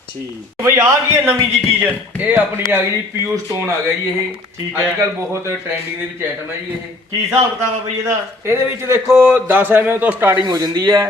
ਠੀਕ। ਬਈ ਆ ਕੀ ਹੈ ਨਵੀਂ ਜੀ ਚੀਜ਼? ਇਹ ਆਪਣੀ ਆ ਗਈ ਜੀ ਪੀਓ ਸਟੋਨ ਆ ਗਿਆ ਜੀ ਇਹ। ਅੱਜ ਕੱਲ ਬਹੁਤ ਟ੍ਰੈਂਡਿੰਗ ਦੇ ਵਿੱਚ ਆਈਟਮ ਹੈ ਜੀ ਇਹ। ਕੀ ਹਿਸਾਬ ਕਿਤਾਬ ਹੈ ਬਈ ਇਹਦਾ? ਇਹਦੇ ਵਿੱਚ ਦੇਖੋ 10 mm ਤੋਂ ਸਟਾਰਟਿੰਗ ਹੋ ਜਾਂਦੀ ਹੈ।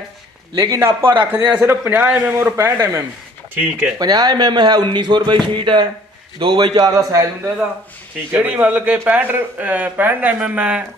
ਲੇਕਿਨ ਆਪਾਂ ਰੱਖਦੇ ਹਾਂ ਸਿਰਫ 50 mm ਔਰ 65 mm ਠੀਕ ਹੈ। 50 mm ਹੈ 1900 ਰੁਪਏ ਸ਼ੀਟ ਹੈ। 2x4 ਦਾ ਸਾਈਜ਼ ਹੁੰਦਾ ਇਹਦਾ। ਠੀਕ ਹੈ ਜਿਹੜੀ ਮਤਲਬ ਕਿ 65 ਅਹ 65 mm ਹੈ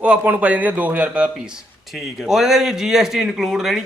ਉਹ ਆਪਾਂ ਨੂੰ ਪੈ ਜਾਂਦੀ ਹੈ 2000 ਰੁਪਏ ਦਾ ਪੀਸ ਠੀਕ ਹੈ ਇਹਦੇ ਵਿੱਚ GST ਇਨਕਲੂਡ ਰਹਿਣੀ।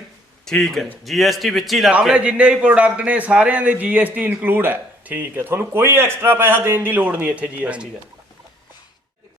ਠੀਕ ਹੈ। ਜੀਐਸਟੀ ਵਿੱਚ ਹੀ ਲੱਗ ਆਪਣੇ ਕੇ। ਜਿੰਨੇ ਵੀ ਪ੍ਰੋਡਕਟ ਨੇ ਸਾਰਿਆਂ ਦੇ GST ਇਨਕਲੂਡ ਹੈ। ਠੀਕ ਹੈ। ਤੁਹਾਨੂੰ ਕੋਈ ਐਕਸਟਰਾ ਪੈਸਾ ਦੇਣ ਦੀ ਲੋੜ ਨਹੀਂ ਇੱਥੇ ਜੀਐਸਟੀ ਦਾ।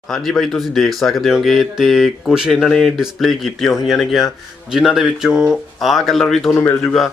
ਹਾਂਜੀ ਬਾਈ ਤੁਸੀਂ ਦੇਖ ਸਕਦੇ ਹੋਗੇ ਤੇ ਕੁਝ ਇਹਨਾਂ ਨੇ ਡਿਸਪਲੇ ਕੀਤੀਆਂ ਹੋਈਆਂ ਨੇਗੀਆਂ ਜਿਨ੍ਹਾਂ ਦੇ ਵਿੱਚੋਂ ਆਹ ਕਲਰ ਵੀ ਤੁਹਾਨੂੰ ਮਿਲ ਜੂਗਾ।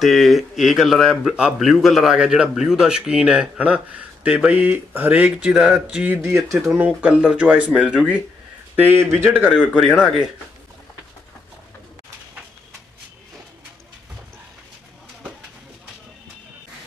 ਤੇ ਇਹ ਕਲਰ ਹੈ ਆ ਬਲੂ ਕਲਰ ਆ ਗਿਆ ਜਿਹੜਾ ਬਲੂ ਦਾ ਸ਼ਕੀਨ ਹੈ ਹਨਾ? ਤੇ ਬਈ ਹਰੇਕ ਚੀਜ਼ ਦਾ ਚੀਜ਼ ਦੀ ਇੱਥੇ ਤੁਹਾਨੂੰ ਕਲਰ ਚੁਆਇਸ ਮਿਲ ਜੂਗੀ। ਤੇ ਵਿਜ਼ਿਟ ਕਰਿਓ ਇੱਕ ਵਾਰੀ ਹਨਾ ਆ ਕੇ?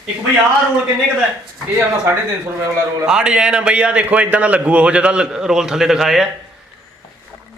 ਇੱਕ ਬਈ ਆਹ ਰੋਲ ਕਿੰਨੇ ਕੁ ਦਾ ਹੈ? ਇਹ ਆਪਣਾ 350 ਰੁਪਏ ਵਾਲਾ ਰੋਲ ਹੈ ਆਹ ਡਿਜ਼ਾਈਨ ਆ ਬਈ ਆ ਦੇਖੋ ਇਦਾਂ ਦਾ ਲੱਗੂ ਉਹ ਜਿਹਦਾ ਰੋਲ ਥੱਲੇ ਦਿਖਾਏ ਆ।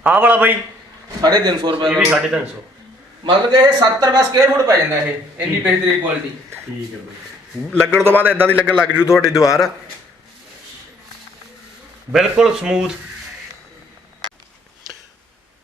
ਆਹ ਵਾਲਾ ਬਈ। 350 ਰੁਪਏ ਇਹ ਵੀ ਦਾ 350 ਮਤਲਬ ਕਿ ਇਹ 70 ਰੁਪਏ ਸਕੁਅਰ ਫੁੱਟ ਪੈ ਜਾਂਦਾ ਇਹ ਇੰਨੀ ਬਿਹਤਰੀਨ ਕੁਆਲਿਟੀ ਠੀਕ ਹੈ ਬਈ। ਲੱਗਣ ਤੋਂ ਬਾਅਦ ਇਦਾਂ ਦੀ ਲੱਗਣ ਲੱਗ ਜੂ ਤੁਹਾਡੀ ਦੀਵਾਰ। ਬਿਲਕੁਲ ਸਮੂਥ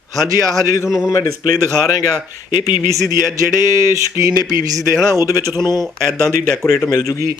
ਹਾਂਜੀ ਆਹ ਜਿਹੜੀ ਤੁਹਾਨੂੰ ਹੁਣ ਮੈਂ ਡਿਸਪਲੇ ਦਿਖਾ ਰਿਹਾਗਾ ਇਹ PVC ਦੀ ਹੈ। ਜਿਹੜੇ ਸ਼ਕੀਨ ਨੇ PVC ਦੇ ਹਨਾ ਉਹਦੇ ਵਿੱਚ ਤੁਹਾਨੂੰ ਐਦਾਂ ਦੀ ਡੈਕੋਰੇਟ ਮਿਲ ਜੂਗੀ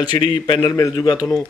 LCD ਪੈਨਲ ਮਿਲ ਜੂਗਾ ਤੁਹਾਨੂੰ।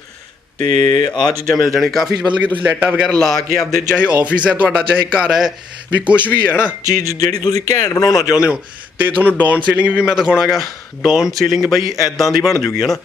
ਤੇ ਆਹ ਚੀਜ਼ਾਂ ਮਿਲ ਜਾਣਗੀਆਂ। ਕਾਫੀ ਮਤਲਬ ਕਿ ਤੁਸੀਂ ਲਾਈਟਾਂ ਵਗੈਰਾ ਲਾ ਕੇ ਆਪਦੇ ਚਾਹੇ ਆਫਿਸ ਹੈ, ਤੁਹਾਡਾ ਚਾਹੇ ਘਰ ਹੈ, ਵੀ ਕੁਝ ਵੀ ਹੈ ਨਾ ਚੀਜ਼ ਜਿਹੜੀ ਤੁਸੀਂ ਘੈਂਟ ਬਣਾਉਣਾ ਚਾਹੁੰਦੇ ਹੋ। ਤੇ ਤੁਹਾਨੂੰ ਡਾਊਨ ਸੀਲਿੰਗ ਵੀ ਮੈਂ ਦਿਖਾਉਣਾਗਾ। ਡਾਊਨ ਸੀਲਿੰਗ ਬਈ ਐਦਾਂ ਦੀ ਬਣ ਜੂਗੀ ਹੈ ਨਾ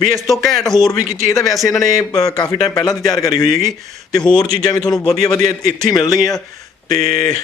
ਵੀ ਇਸ ਤੋਂ ਘੈਂਟ ਹੋਰ ਵੀ ਕੀ ਇਹ ਤਾਂ ਵੈਸੇ ਇਹਨਾਂ ਨੇ ਕਾਫੀ ਟਾਈਮ ਪਹਿਲਾਂ ਦੀ ਤਿਆਰ ਕਰੀ ਹੋਈ ਹੈਗੀ। ਤੇ ਹੋਰ ਚੀਜ਼ਾਂ ਵੀ ਤੁਹਾਨੂੰ ਵਧੀਆ ਵਧੀਆ ਇੱਥੇ ਹੀ ਮਿਲਣਗੀਆਂ। ਤੇ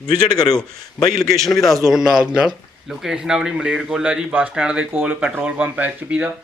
ਵਿਜ਼ਿਟ ਕਰਿਓ। ਬਾਈ ਲੋਕੇਸ਼ਨ ਵੀ ਦੱਸ ਦਿਓ ਹੁਣ ਨਾਲ ਨਾਲ। ਲੋਕੇਸ਼ਨ ਆਪਣੀ ਮਲੇਰਕੋਲਾ ਜੀ, ਬੱਸ ਸਟੈਂਡ ਦੇ ਕੋਲ, ਪੈਟਰੋਲ ਪੰਪ ਐਚਪੀ ਦਾ।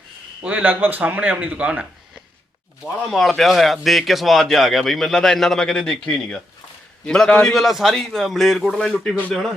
ਉਹਦੇ ਲਗਭਗ ਸਾਹਮਣੇ ਆਪਣੀ ਦੁਕਾਨ ਹੈ। ਬਾਹਲਾ ਮਾਲ ਪਿਆ ਹੋਇਆ ਦੇਖ ਕੇ ਸਵਾਦ ਜਿਹਾ ਆ ਗਿਆ ਬਈ। ਮੈਨੂੰ ਲੱਗਦਾ ਇੰਨਾ ਤਾਂ ਮੈਂ ਕਦੇ ਦੇਖਿਆ ਹੀ ਨਹੀਂਗਾ। ਮਤਲਬ ਤੁਸੀਂ ਪਹਿਲਾਂ ਸਾਰੀ ਅ, ਮਲੇਰਕੋਟਲਾ ਹੀ ਲੁੱਟੀ ਫਿਰਦੇ ਹੋ ਨਾ।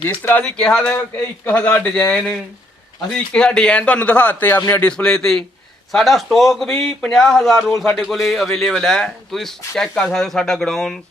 ਜਿਸ ਤਰ੍ਹਾਂ ਅਸੀਂ ਕਿਹਾ ਦਾ ਕਿ 1000 ਡਿਜ਼ਾਈਨ ਅਸੀਂ 1000 ਡਿਜ਼ਾਈਨ ਤੁਹਾਨੂੰ ਦਿਖਾਤੇ ਆਪਣੀਆਂ ਡਿਸਪਲੇ ਤੇ। ਸਾਡਾ ਸਟਾਕ ਵੀ 50000 ਰੋਲ ਸਾਡੇ ਕੋਲੇ ਅਵੇਲੇਬਲ ਹੈ। ਤੁਸੀਂ ਚੈੱਕ ਕਰ ਸਕਦੇ ਹੋ ਸਾਡਾ ਗਡਾਊਨ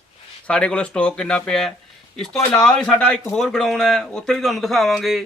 ਸਾਡੇ ਕੋਲ ਸਟਾਕ ਕਿੰਨਾ ਪਿਆ ਹੈ। ਇਸ ਤੋਂ ਇਲਾਵਾ ਵੀ ਸਾਡਾ ਇੱਕ ਹੋਰ ਗਡਾਊਨ ਹੈ ਉੱਥੇ ਵੀ ਤੁਹਾਨੂੰ ਦਿਖਾਵਾਂਗੇ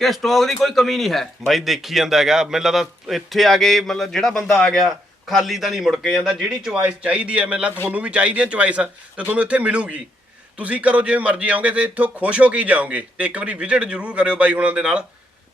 ਕਿ ਸਟਾਕ ਦੀ ਕੋਈ ਕਮੀ ਨਹੀਂ ਹੈ। ਬਾਈ ਦੇਖੀ ਜਾਂਦਾ ਹੈਗਾ। ਮੈਨੂੰ ਲੱਗਦਾ ਇੱਥੇ ਆ ਕੇ ਮਤਲਬ ਜਿਹੜਾ ਬੰਦਾ ਆ ਗਿਆ ਖਾਲੀ ਤਾਂ ਨਹੀਂ ਮੁੜ ਕੇ ਜਾਂਦਾ ਜਿਹੜੀ ਚੁਆਇਸ ਚਾਹੀਦੀ ਹੈ ਮੈਨੂੰ ਲੱਗਦਾ ਤੁਹਾਨੂੰ ਵੀ ਚਾਹੀਦੀ ਹੈ ਚੁਆਇਸ ਤੇ ਤੁਹਾਨੂੰ ਇੱਥੇ ਮਿਲੂਗੀ। ਤੁਸੀਂ ਕਰੋ ਜਿਵੇਂ ਮਰਜ਼ੀ ਆਓਗੇ ਤੇ ਇੱਥੋਂ ਖੁਸ਼ ਹੋ ਕੇ ਹੀ ਜਾਓਗੇ। ਤੇ ਇੱਕ ਵਾਰੀ ਵਿਜ਼ਿਟ ਜ਼ਰੂਰ ਕਰਿਓ ਬਾਈ ਹੁਣਾਂ ਦੇ ਨਾਲ।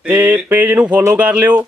ਤੇ ਪੇਜ ਨੂੰ ਫੋਲੋ ਕਰ ਲਿਓ।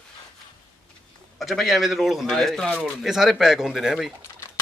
ਅੱਛਾ ਭਾਈ ਐਵੇਂ ਦੇ ਰੋਲ ਹੁੰਦੇ ਨੇ। ਇਸ ਤਰ੍ਹਾਂ roll ਹੁੰਦੇ ਇਹ ਸਾਰੇ ਪੈਕ ਹੁੰਦੇ ਨੇ ਬਈ।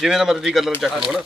ਜਿਵੇਂ ਦਾ ਮਰਜ਼ੀ ਕਲਰ ਚੱਕ ਲਓ ਨਾ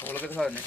ਖੋਲ ਕੇ ਦਿਖਾ ਦਿੰਦੇ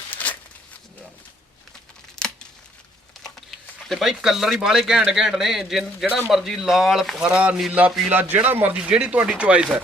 ਤੇ ਭਾਈ ਕਲਰ ਹੀ ਬਾਲੇ ਘੈਂਟ ਘੈਂਟ ਨੇ ਜਿਹੜਾ ਮਰਜ਼ੀ ਲਾਲ ਹਰਾ ਨੀਲਾ ਪੀਲਾ ਜਿਹੜਾ ਮਰਜ਼ੀ ਜਿਹੜੀ ਤੁਹਾਡੀ ਚੁਆਇਸ ਹੈ।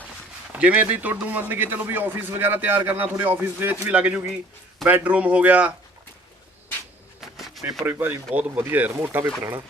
ਜਿਵੇਂ ਦੀ ਤੁਹਾਨੂੰ ਮਤਲਬ ਕਿ ਚਲੋ ਵੀ ਆਫਿਸ ਵਗੈਰਾ ਤਿਆਰ ਕਰਨਾ ਤੁਹਾਡੇ ਆਫਿਸ ਦੇ ਵਿੱਚ ਵੀ ਲੱਗ ਜੂਗੀ। ਬੈੱਡਰੂਮ ਹੋ ਗਿਆ। ਪੇਪਰ ਵੀ ਭਾਜੀ ਬਹੁਤ ਵਧੀਆ ਯਾਰ ਮੋਟਾ ਪੇਪਰ ਹੈ ਨਾ।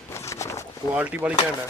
ਕੁਆਲਿਟੀ ਵਾਲੀ ਘੈਂਟ ਹੈ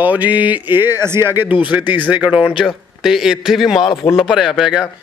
ਆਓ ਜੀ ਇਹ ਅਸੀਂ ਆ ਗਏ ਦੂਸਰੇ ਤੀਸਰੇ ਗਡਾਊਨ 'ਚ ਤੇ ਇੱਥੇ ਵੀ ਮਾਲ ਫੁੱਲ ਭਰਿਆ ਪਿਆ ਗਿਆ।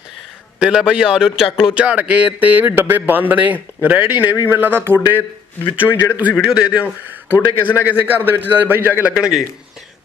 ਤੇ ਲੈ ਬਈ ਆ ਜਾਓ ਚੱਕ ਲਓ ਝਾੜ ਕੇ ਤੇ ਇਹ ਵੀ ਡੱਬੇ ਬੰਦ ਨੇ। ਰੈਡੀ ਨੇ ਵੀ ਮੈਨੂੰ ਲੱਗਦਾ ਤੁਹਾਡੇ ਵਿੱਚੋਂ ਹੀ ਜਿਹੜੇ ਤੁਸੀਂ ਵੀਡੀਓ ਦੇਖਦੇ ਹੋ ਤੁਹਾਡੇ ਕਿਸੇ ਨਾ ਕਿਸੇ ਘਰ ਦੇ ਵਿੱਚ ਜਾ- ਬਈ ਜਾ ਕੇ ਲੱਗਣਗੇ।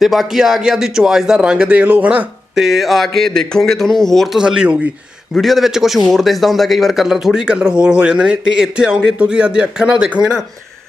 ਤੇ ਬਾਕੀ ਆ ਕੇ ਆਪਦੀ ਚੁਆਇਸ ਦਾ ਰੰਗ ਦੇਖ ਲਓ, ਹਨਾ? ਤੇ ਆ ਕੇ ਦੇਖੋਗੇ ਤੁਹਾਨੂੰ ਹੋਰ ਤਸੱਲੀ ਹੋਊਗੀ। ਵੀਡੀਓ ਦੇ ਵਿੱਚ ਕੁਝ ਹੋਰ ਦਿਸਦਾ ਹੁੰਦਾ, ਕਈ ਵਾਰ ਕਲਰ ਥੋੜੀ ਜਿਹੀ ਕਲਰ ਹੋਰ ਹੋ ਜਾਂਦੇ ਨੇ। ਤੇ ਇੱਥੇ ਆਓਗੇ, ਤੁਸੀਂ ਆਪਦੀ ਅੱਖਾਂ ਨਾਲ ਦੇਖੋਗੇ ਨਾ,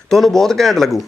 ਤੁਹਾਨੂੰ ਬਹੁਤ ਘੈਂਟ ਲੱਗੂ।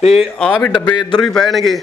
ਤੇ ਆ ਵੀ ਡੱਬੇ ਇੱਧਰ ਵੀ ਪਏ ਨੇਗੇ।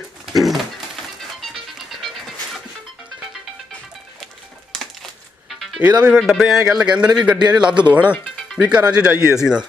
ਇਹਦਾ ਵੀ ਫਿਰ ਡੱਬੇ ਐਂ ਗੱਲ ਕਹਿੰਦੇ ਨੇ ਵੀ ਗੱਡੀਆਂ 'ਚ ਲੱਦ ਦੋ, ਹਨਾ? ਵੀ ਘਰਾਂ 'ਚ ਜਾਈਏ ਅਸੀਂ ਤਾਂ।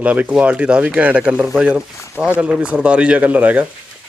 ਲਾ ਵੀ ਕੁਆਲਿਟੀ ਦਾ ਵੀ ਘੈਂਟ ਕਲਰ ਦਾ ਯਾਰ ਆਹ ਕਲਰ ਵੀ ਸਰਦਾਰੀ ਜਿਹਾ ਕਲਰ ਹੈਗਾ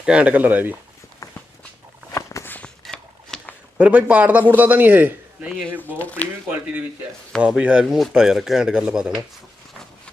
ਘੈਂਟ ਕਲਰ ਹੈ ਵੀ। ਫਿਰ ਬਈ ਪਾੜ ਦਾ ਪੁੜਦਾ ਤਾਂ ਨਹੀਂ ਇਹ? ਨਹੀਂ ਇਹ ਬਹੁਤ ਪ੍ਰੀਮੀਅਮ ਕੁਆਲਿਟੀ ਦੇ ਵਿੱਚ ਹੈ। ਹਾਂ ਬਈ ਹੈ ਵੀ ਮੋਟਾ ਯਾਰ ਘੈਂਟ ਗੱਲ ਬਾਤ ਹੈ ਨਾ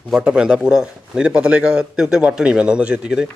ਵੱਟ ਪੈਂਦਾ ਪੂਰਾ ਨਹੀਂ ਤੇ ਪਤਲੇ ਕਾ ਤੇ ਉੱਤੇ ਵੱਟ ਨਹੀਂ ਪੈਂਦਾ ਹੁੰਦਾ ਛੇਤੀ ਕਿਤੇ।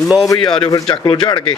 ਲਓ ਬਈ ਆ ਜਾਓ ਫਿਰ ਚੱਕ ਲਓ ਝਾੜ ਕੇ।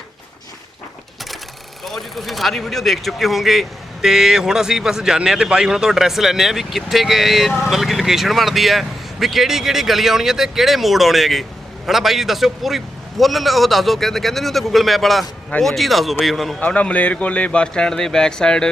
ਲਓ ਜੀ ਤੁਸੀਂ ਸਾਰੀ ਵੀਡੀਓ ਦੇਖ ਚੁੱਕੇ ਹੋਵੋਗੇ। ਤੇ ਹੁਣ ਅਸੀਂ ਬਸ ਜਾਣਦੇ ਆ ਤੇ ਬਾਈ ਹੁਣ ਤੋਂ ਐਡਰੈਸ ਲੈਣੇ ਆ ਵੀ ਕਿੱਥੇ ਗਏ ਮਤਲਬ ਕਿ ਲੋਕੇਸ਼ਨ ਬਣਦੀ ਹੈ ਵੀ ਕਿਹੜੀ ਕਿਹੜੀ ਗਲੀਆਂ ਆਉਣੀਆਂ ਤੇ ਕਿਹੜੇ ਮੋੜ ਆਉਣੇ ਹੈਗੇ ਹਨਾ ਬਾਈ ਜੀ ਦੱਸਿਓ ਪੂਰੀ ਫੁੱਲ ਉਹ ਦੱਸ ਦਿਓ ਕਹਿੰਦੇ ਕਹਿੰਦੇ ਨਹੀਂ ਉਹ ਤੇ ਗੂਗਲ ਮੈਪ ਵਾਲਾ ਉਹ। ਚੀਜ਼ ਦੱਸ ਦਿਓ ਬਈ ਉਹਨਾਂ ਨੂੰ ਆਪਣਾ ਮਲੇਰਕੋਲੇ ਬੱਸ ਸਟੈਂਡ ਦੇ ਬੈਕ ਸਾਈਡ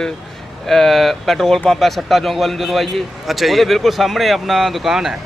ਪੈਟਰੋਲ ਪੰਪ ਹੈ ਸੱਟਾ ਚੌਂਕ ਵੱਲ ਜਦੋਂ ਆਈਏ। ਉਹਦੇ ਬਿਲਕੁਲ ਸਾਹਮਣੇ ਆਪਣਾ ਦੁਕਾਨ ਹੈ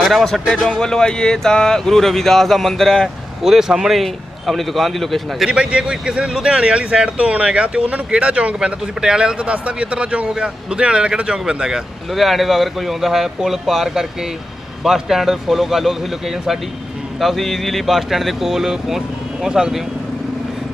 ਅਗਰ ਆਪਾਂ ਸੱਟੇ ਚੌਂਕ ਵੱਲੋਂ ਆਈਏ ਤਾਂ ਗੁਰੂ ਰਵਿਦਾਸ ਦਾ ਮੰਦਿਰ ਹੈ ਉਹਦੇ ਸਾਹਮਣੇ ਹੀ ਆਪਣੀ ਦੁਕਾਨ ਦੀ ਲੋਕੇਸ਼ਨ ਤੇ ਜੀ ਬਾਈ ਜੇ ਕੋਈ ਕਿਸੇ ਨੇ ਲੁਧਿਆਣੇ ਵਾਲੀ ਸਾਈਡ ਤੋਂ ਆਉਣਾ ਹੈਗਾ ਤੇ ਉਹਨਾਂ ਨੂੰ ਕਿਹੜਾ ਚੌਂਕ ਪੈਂਦਾ? ਤੁਸੀਂ ਪਟਿਆਲੇ ਵਾਲਾ ਤਾਂ ਦੱਸਤਾ ਵੀ ਇੱਧਰਲਾ ਚੌਂਕ ਹੋ ਗਿਆ। ਲੁਧਿਆਣੇ ਵਾਲਾ ਕਿਹੜਾ ਚੌਂਕ ਪੈਂਦਾ ਹੈਗਾ? ਲੁਧਿਆਣੇ ਅਗਰ ਕੋਈ ਆਉਂਦਾ ਹੈ ਪੁਲ ਪਾਰ ਕਰਕੇ ਬੱਸ ਸਟੈਂਡ ਫੋਲੋ ਕਰ ਲਓ ਤੁਸੀਂ ਲੋਕੇਸ਼ਨ ਸਾਡੀ ਤਾਂ ਤੁਸੀਂ ਈਜ਼ੀਲੀ ਬੱਸ ਸਟੈਂਡ ਦੇ ਕੋਲ ਪਹੁੰਚ ਪਹੁੰਚ ਸਕਦੇ ਹੋ।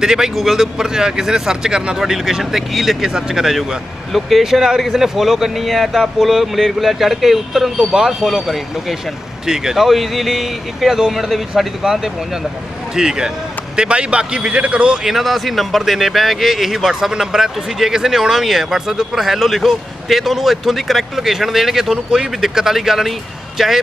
ਤੇ ਜੇ ਬਾਈ ਗੂਗਲ ਦੇ ਉੱਪਰ ਕਿਸੇ ਨੇ ਸਰਚ ਕਰਨਾ ਤੁਹਾਡੀ ਲੋਕੇਸ਼ਨ ਤੇ ਕੀ ਲਿਖ ਕੇ ਸਰਚ ਕਰਿਆ ਜਾਊਗਾ? ਲੋਕੇਸ਼ਨ ਅਗਰ ਕਿਸੇ ਨੇ ਫੋਲੋ ਕਰਨੀ ਹੈ ਤਾਂ ਪੁਲ ਮਲੇਰਕੋਲਾ ਚੜ੍ਹ ਕੇ ਉਤਰਨ ਤੋਂ ਬਾਅਦ ਫੋਲੋ ਕਰੇ ਲੋਕੇਸ਼ਨ ਠੀਕ ਹੈ ਤਾਂ ਉਹ ਈਜ਼ੀਲੀ 1 ਜਾਂ 2 ਮਿੰਟ ਦੇ ਵਿੱਚ ਸਾਡੀ ਦੁਕਾਨ ਤੇ ਪਹੁੰਚ ਜਾਂਦਾ ਹੈ। ਠੀਕ ਹੈ। ਤੇ ਬਾਈ ਬਾਕੀ ਵਿਜ਼ਿਟ ਕਰੋ, ਇਹਨਾਂ ਦਾ ਅਸੀਂ ਨੰਬਰ ਦੇਣੇ ਪੈਣਗੇ, ਇਹੀ WhatsApp ਨੰਬਰ ਹੈ। ਤੁਸੀਂ ਜੇ ਕਿਸੇ ਨੇ ਆਉਣਾ ਵੀ ਹੈ, WhatsApp ਦੇ ਉੱਪਰ ਹੈਲੋ ਲਿਖੋ, ਤੇ ਤੁਹਾਨੂੰ ਇੱਥੋਂ ਦੀ ਕਰੈਕਟ ਲੋਕੇਸ਼ਨ ਦੇਣਗੇ, ਤੁਹਾਨੂੰ ਕੋਈ ਵੀ ਦਿੱਕਤ ਵਾਲੀ ਗੱਲ ਨਹੀਂ। ਚਾਹੇ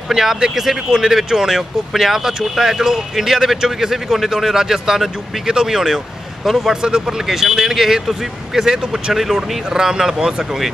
ਪੰਜਾਬ ਦੇ ਕਿਸੇ ਵੀ ਕੋਨੇ ਦੇ ਵਿੱਚੋਂ ਆਉਣੇ ਹੋ ਪੰਜਾਬ ਤਾਂ ਛੋਟਾ ਹੈ, ਚਲੋ ਇੰਡੀਆ ਦੇ ਵਿੱਚੋਂ ਵੀ ਕਿਸੇ ਵੀ ਕੋਨੇ ਤੋਂ ਆਉਣੇ ਹੋ, ਰਾਜਸਥਾਨ ਯੂਪੀ ਕਿਤੋਂ ਵੀ ਆਉਣੇ ਹੋ, ਤੁਹਾਨੂੰ WhatsApp ਦੇ ਉੱਪਰ ਲੋਕੇਸ਼ਨ ਦੇਣਗੇ, ਇਹ ਤੁਸੀਂ ਕਿਸੇ ਤੋਂ ਪੁੱਛਣ ਦੀ ਲੋੜ ਨਹੀਂ, ਆਰਾਮ ਨਾਲ ਪਹੁੰਚ ਸਕੋਗੇ।